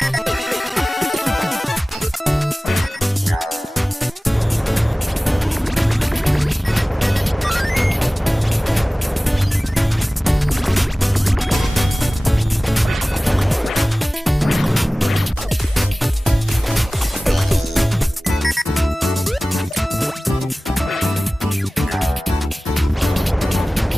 Bye.